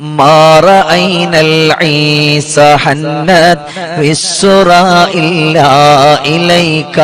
ما رأينا العيسى حنت بالسرى إلا إليك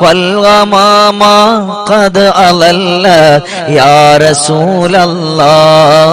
والغمام قد أضلت يا رسول الله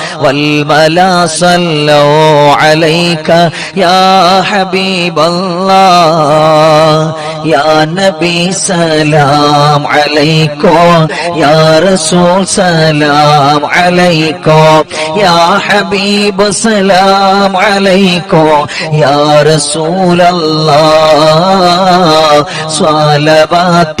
والملا صلوا عليك يا حبيب الله يا نبي سلام عليكم يا رسول سلام عليكم يا حبيب سلام عليكم يا رسول الله صلوات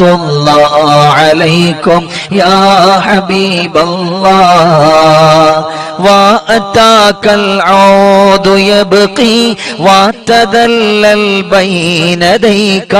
الله عليكم يا حبيب الله وأتاك العود يبقي وتذلل بين يديك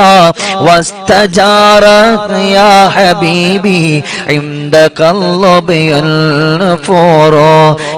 واستجارك يا حبيبي عندك اللبي النفور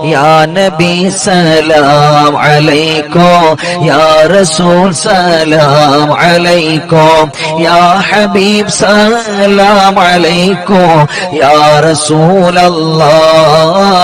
يا نبي سلام عليكم. يا رسول سلام عليكم. يا حبيب سلام عليكم. يا رسول الله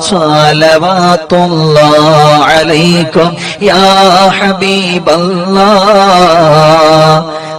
صلوات الله عليكم. يا حبيب الله.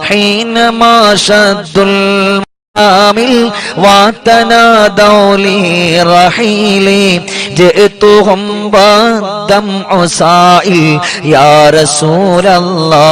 حينما شد العامل وتنادوا لي رحيلي جئتهم والدمع سائل يا رسول الله.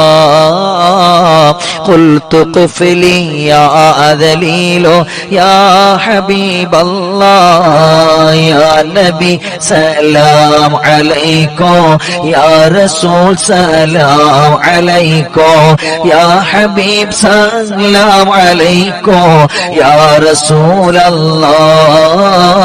قلت قفلي يا ذليل يا حبيب الله. يا نبي سلام عليكم يا رسول سلام عليكم يا حبيب سلام عليكم. يا رسول الله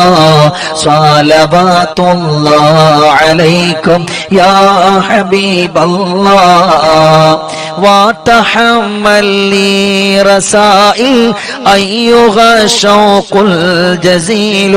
صلوات الله عليكم. يا حبيب الله وتحمل لي رسائل. أيها الشوق الجزيل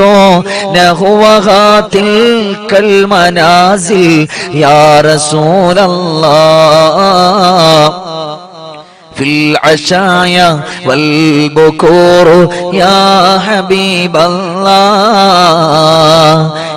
نهوها تلك المنازل. يا رسول الله في العشايا والبكور يا حبيب الله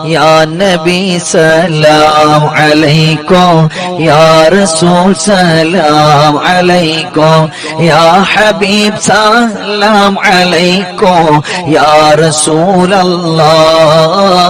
يا نبي سلام عليكم يا رسول سلام عليكم يا حبيب سلام عليكم يا رسول الله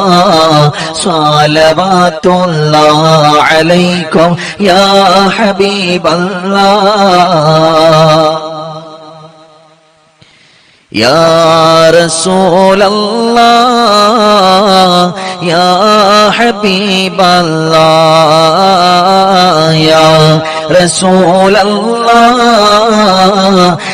صلوات الله عليكم يا حبيب الله يا رسول الله يا حبيب الله يا رسول الله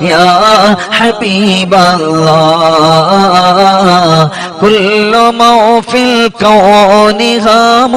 يا حبيب الله. كل ما في الكون هام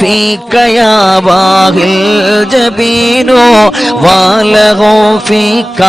فيك يا باغي الجبين وله فيك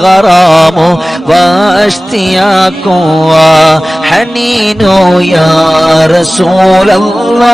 غرام واشتياق وحنين يا റസൂലല്ലാ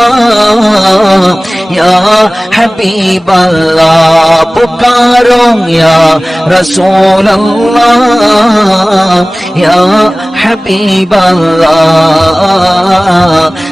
الله يا حبيب الله بكارو يا رسول الله يا حبيب الله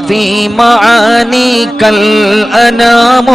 في معانيك الأنام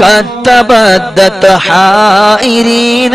قد تبدت حائرين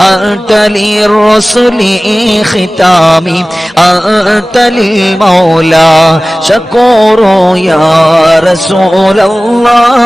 أنت للرسل ختامي أنت للمولى شكور يا رسول الله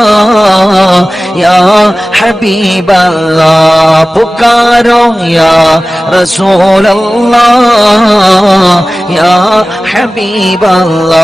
يا حبيب الله بكارو يا رسول الله يا حبيب الله.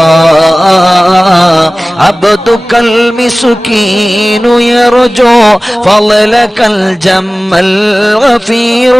عبدك المسكين يرجو فضلك الجم الغفير.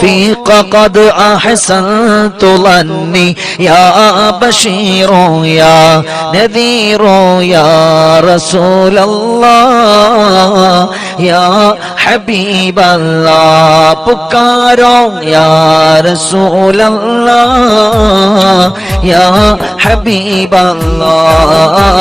فيك قد أحسنت ظني يا بشير يا نذير يا رسول الله يا حبيب الله بكارو يا رسول الله يا حبيب الله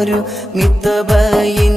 ചോരിഞ്ഞോരു മിത്തബയിൻ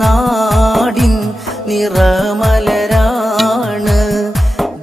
നാടിൻ നിറമലരാണ്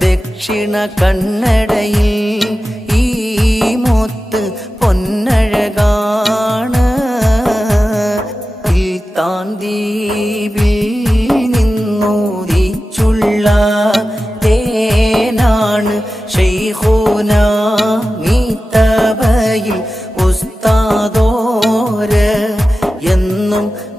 ദക്ഷിണ കണ്ണടയിൽ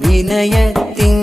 വിനയത്തിൻ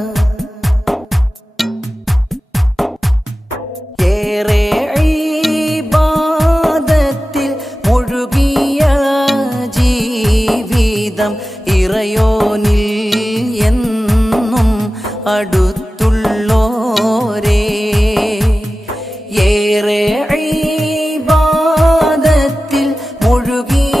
ഈബാദത്തിൽ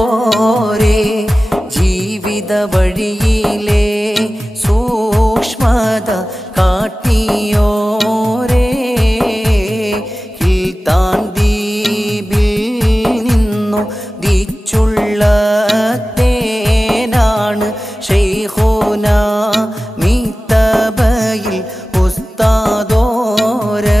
താതോര്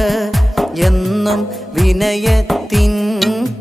എന്നും വിനയത്തിൻ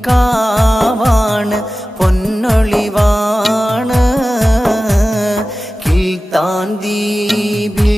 കാവാണ് പൊന്നൊളിവാണ്. കിൽത്താൻ ദ്വീപിൽ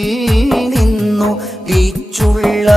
നിന്നു തിച്ചുള്ള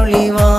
olivo.